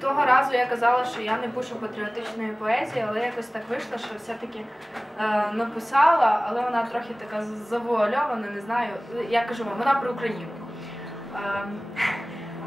того разу я казала, що я не пишу патріотичної поезії, але якось так вийшло, що все-таки е, написала, але вона трохи така завуальована, не знаю. Я кажу вам, вона про Україну. Е,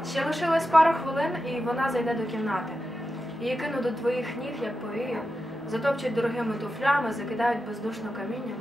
ще лишилось пару хвилин, і вона зайде до кімнати. Її кинуть до твоїх ніг, як повію, затопчуть дорогими туфлями, закидають бездушно камінням.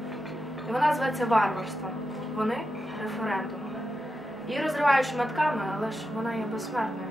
І вона зветься варварством. Вони референдумом. Її розривають шматками, але ж вона є безсмертною.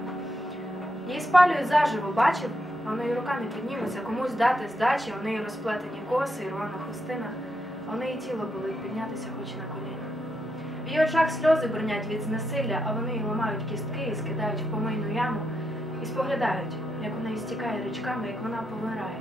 Її спалюють заживо, бачив, а в неї рука не підніметься, комусь дати здачі, у неї розплетені коси рвана хустина, а в неї тіло болить піднятися хоч на коліна. В її очах сльози бринять від знесилля, а вони їй ламають кістки і скидають в помийну яму і споглядають, як у неї стікає річками, як вона помирає.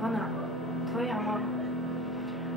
Вона, твоя мама.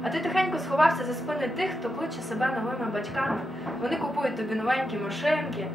А ти тихенько сховався за спини тих, хто кличе себе новими батьками. Вони купують тобі новенькі машинки,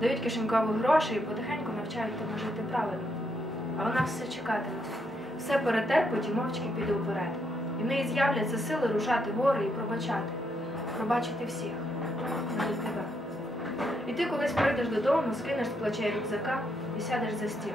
дають кишенькові гроші і потихеньку навчають тебе жити правильно. А вона все чекатиме, все перетерпить і мовчки піде вперед. І в неї з'являться сили рушати гори і пробачати, пробачити всіх, навіть тебе. І ти колись прийдеш додому, скинеш з плечей рюкзака і сядеш за стіл.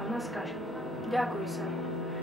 А вона скаже: Дякую, сину,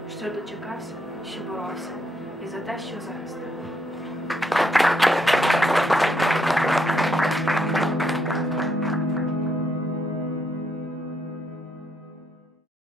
що дочекався, що боровся, і за те, що захистив.